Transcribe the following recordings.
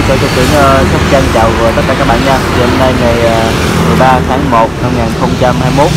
cơ sở trực tuyển Sóc Trăng chào tất cả các bạn nha. Thì hôm nay ngày ờ, 13 tháng 1 năm 2021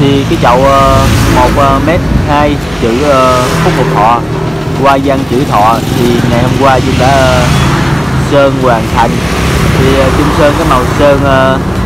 thì cái chậu ờ, 1 uh, ờ, mét 2 chữ Phúc Phục Thọ qua văn chữ Thọ thì ngày hôm qua chúng đã sơn hoàn thành. Thì chúng chung sơn cái màu sơn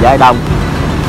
giải đồng.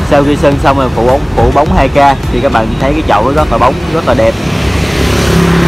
Sau khi sơn xong rồi phủ bóng phủ bóng 2k thì các bạn thấy cái chậu nó rất là bóng rất là đẹp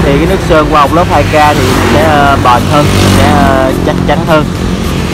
thì cái nước sơn qua một lớp 2k thì sẽ ờ, bền hơn sẽ ờ, chắc chắn hơn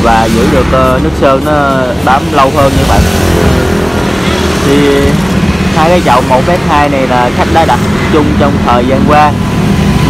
và giữ được ờ, nước sơn nó bám lâu hơn như bạn. Thì hai cái chậu 1m2 này là khách đã đặt chung trong thời gian qua.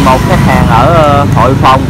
Một khách hàng ở hội phòng.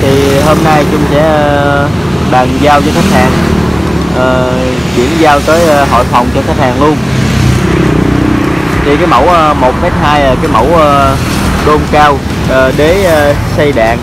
Thì hôm nay chung sẽ bàn giao cho khách hàng chuyển giao tới hội phòng cho khách hàng luôn. Thì cái mẫu 1m2 là cái mẫu đôn cao uh, đế uh, xây đạn.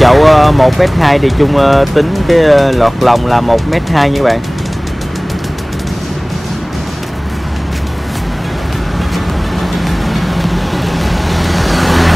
Chậu ờ, 1m2 thì chung tính cái lọt lòng là 1m2 như bạn.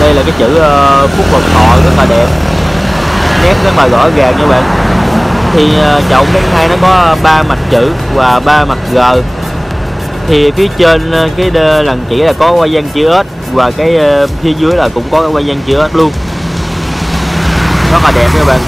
Đây là cái chữ phúc vật thọ rất là đẹp. Nét rất là rõ ràng nha bạn. Thì uh, chậu m hai nó có ba mặt chữ và ba mặt g thì phía trên ờ, cái lần chỉ là có quay văn chữ S và cái ờ, phía dưới là cũng có cái quay văn chữ S luôn. Rất là đẹp các bạn.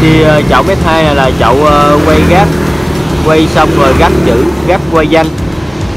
Thì ờ, chậu m hai này là chậu quay gáp quay xong rồi gấp chữ gắp quay văn.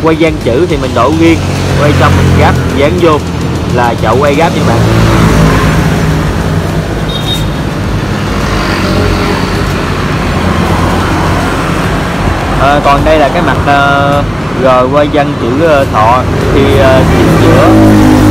Quay văn chữ thì mình đổ nghiêng quay xong mình gáp dán vô là chậu quay gáp nha bạn. À, còn đây là cái mặt uh, g qua dân chữ ờ, thọ. Thì uh, chính giữa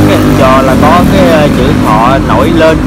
cái hình trò là có cái uh, chữ thọ nổi lên.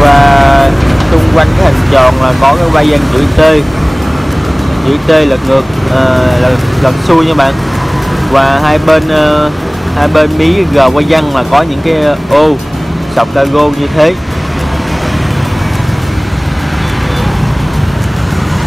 Và xung quanh cái hình tròn là có cái quay dân chữ T. Chữ T lật ngược uh, lật, lật xuôi nha bạn. Và hai bên uh, hai bên mí g quay dân là có những cái ô sọc cargo như thế.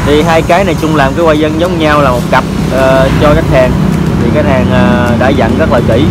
Thì hai cái này chung làm cái quay dân giống nhau là một cặp uh, cho khách hàng. Thì khách hàng uh, đã dặn rất là kỹ.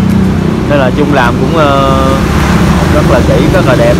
Nên là chung làm cũng uh, rất là kỹ rất là đẹp.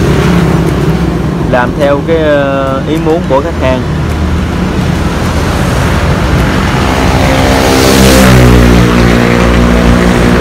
Làm theo cái uh, ý muốn của khách hàng.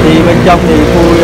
Thì bên trong thì khui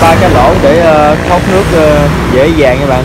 ba uh, cái lỗ để uh, thoát nước uh, dễ dàng nha bạn.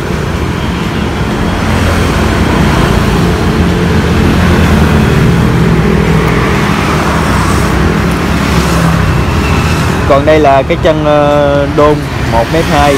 Còn đây là cái chân ờ, đôn 1m2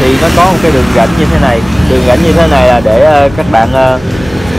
thì nó có một cái đường rãnh như thế này. Đường rãnh như thế này là để ờ, các bạn ờ,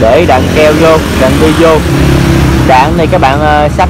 để đạn keo vô, đạn đi vô. Đạn này các bạn sắp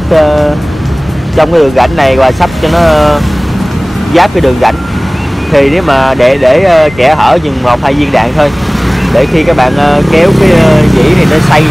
trong cái đường rãnh này và sắp cho nó giáp cái đường rãnh. Thì nếu mà để để kẻ hở chừng một hai viên đạn thôi. Để khi các bạn kéo cái dĩ này nó xây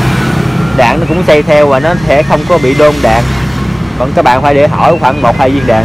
đạn nó cũng xây theo và nó sẽ không có bị đôn đạn còn các bạn phải để hỏi khoảng một, hai viên đạn.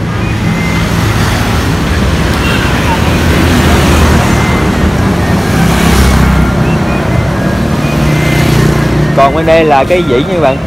Còn bên đây là cái dĩ như bạn.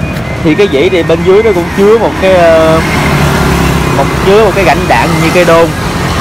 Thì cái dĩ thì bên dưới nó cũng chứa một cái ờ, một, chứa một cái rãnh đạn như cái đôn.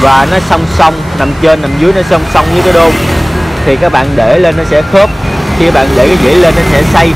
Và nó song song, nằm trên, nằm dưới nó song song với cái đôn. Thì các bạn để lên nó sẽ khớp. Khi các bạn để cái dĩ lên, nó sẽ xây.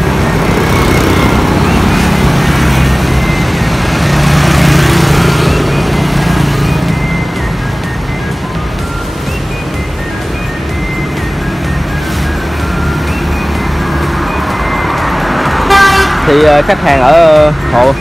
Thì ờ, khách hàng ở ờ, hộ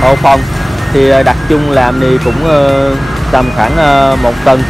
hộ phòng thì ờ, đặt chung làm thì cũng tầm khoảng một tuần.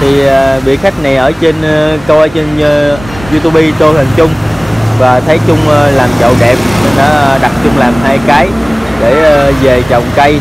Thì bị vị khách này ở trên coi trên youtube tôi hình chung và thấy chung làm chậu đẹp nên đã đặt chung làm hai cái để về trồng cây.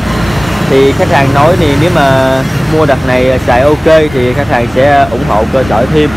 Thì khách hàng nói thì nếu mà mua đặt này xài ok thì khách hàng sẽ ủng hộ cơ sở thêm.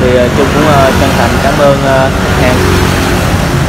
Thì chung cũng chân thành cảm ơn khách hàng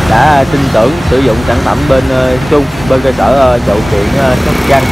đã tin tưởng sử dụng sản phẩm bên ờ, chung bên cơ sở uh, chậu kiện ờ, Sóc Trăng.